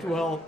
Perfect. Well,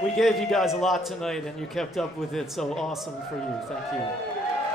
we- we gave you guys a lot tonight, and you kept up with it. So awesome for you. Thank you.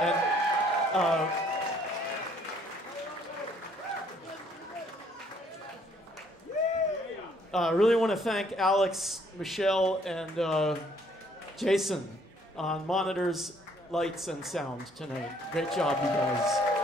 And uh, I really want to thank Alex, Michelle, and uh, Jason on monitors, lights, and sound tonight. Great job, you guys.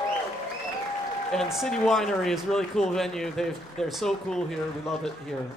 And City Winery is a really cool venue. They've, they're so cool here. We love it here.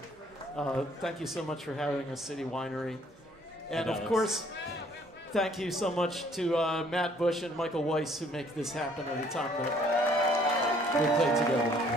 Uh, thank you so much for having us, City Winery. And of course, thank you so much to uh, Matt Bush and Michael Weiss who make this happen every time that we play together.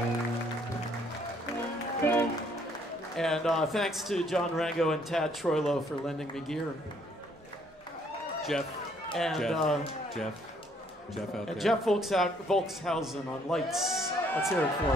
And uh, thanks to John Rango and Tad Troilo for lending me gear. Jeff. And Jeff. uh, Jeff. Jeff out there. Jeff Volkshau- Volkshausen on lights. Let's hear it for him.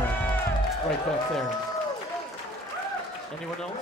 Right back there. Anyone else?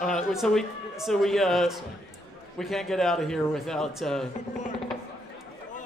Uh, so we, so we, uh, we can't get out of here without, uh,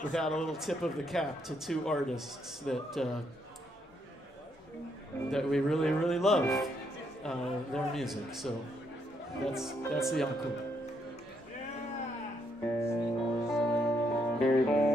without a little tip of the cap to two artists that, uh, that we really, really love uh, their music. So that's that's the uncle. Waiting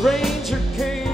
ranger came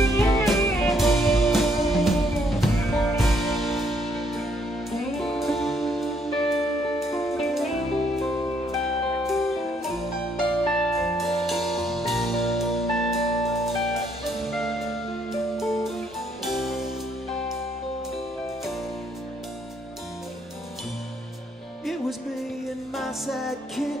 kick.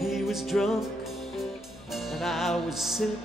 He was drunk and I was sick.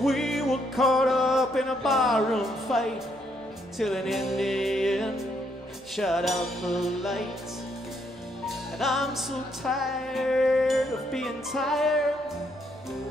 We were caught up in a barroom fight till an Indian shut out the lights. And I'm so tired of being tired.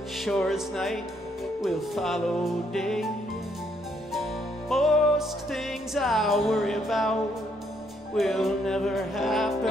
Sure as night will follow day. Most things I worry about will never happen.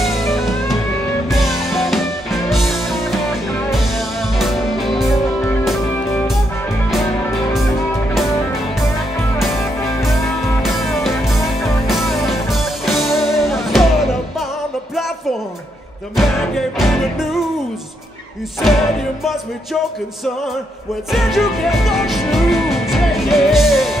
The man gave me the news. He said, You must be joking, son. Where did you get those shoes? Hey, yeah.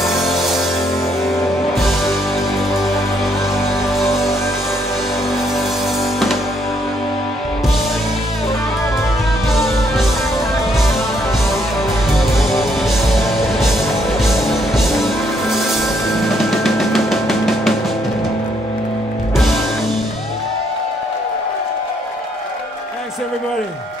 everybody.